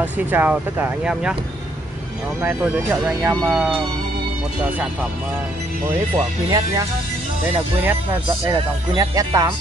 Vâng, xin chào tất cả anh em nhé. Ờ, hôm nay tôi giới thiệu cho anh em ờ, một ờ, sản phẩm mới của Quinet nhé. Đây là Quinet, dạ, đây là dòng Quinet S8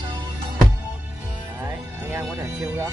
Đấy, anh em có thể chiêu nữa.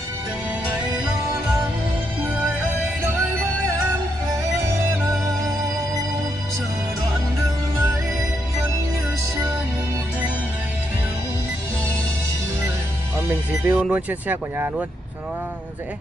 Mình review luôn trên xe của nhà luôn cho nó dễ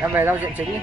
em về giao diện chính đi.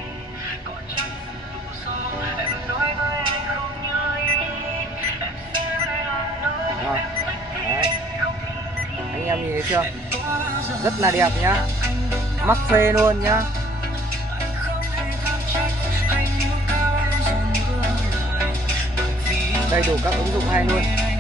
Rồi. Đấy. anh em nhìn thấy chưa? Rất là đẹp nhá. Mắc phê luôn nhá. Đầy đủ các ứng dụng hay luôn.